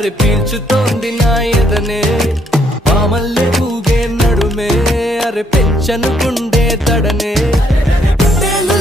అరే పీల్చుతోంది నా ఎదనే మామల్లె ఊగే నడుమే. అరే పెంచనుకుండే తడనే తేలు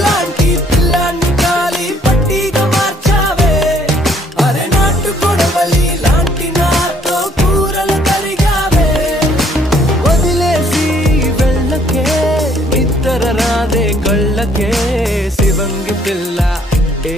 శివంగి పిల్ల ఏ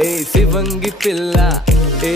ఏ శివంగి పిల్ల ఏ.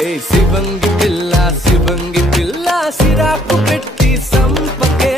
ఏ శివంగి పిల్ల శివంగి పిల్ల సిరాకు పెట్టి సంపకే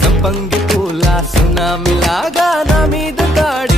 సంపంగి పూల సునామిలాగా నా మీద దాడి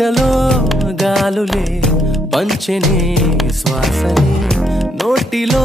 బయటలో గాలులే పంచనే శ్వాసలే నోటిలో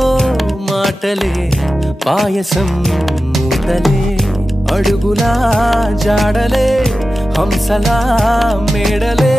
మాటలే పాయసం మూతలే అడుగులా జాడలే హంసలా మేడలే.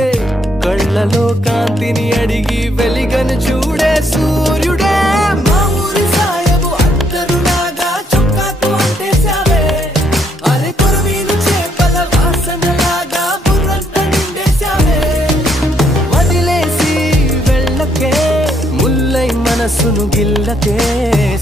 మనసును గిల్లకే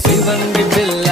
శివంగి పిల్ల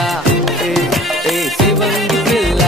ఏ, శివంగి పిల్ల.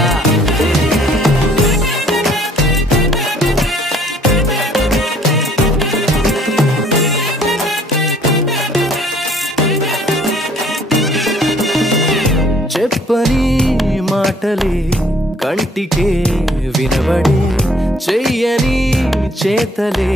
చెప్పని మాటలే కంటికే వినబడే చెయ్యని చేతలే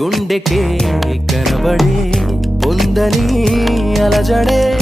గుండెకే కనబడే పొందని అలజడే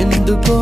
ఎందుకో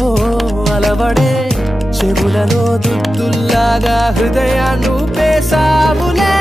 అలవడే. చెవులలో దుద్దుల్లాగా హృదయాన్ని పేసావులే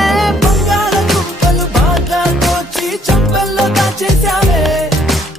బంగాళ దుంపలు బాగా దోచి చంపల్లో దాచేశావే.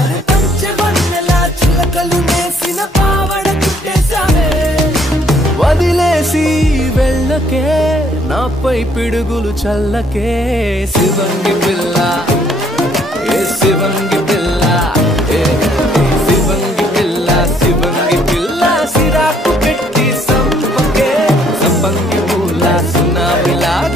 అరే పంచవన్నెల చిలకలు నేసిన పావడ చుట్టేశావే. వదిలేసి వెళ్ళకే నాపై పిడుగులు చల్లకే. శివంగి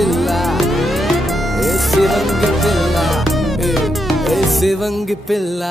శివంగి పిల్ల ఏ శివంగి పిల్ల ఏ ఏ శివంగి పిల్ల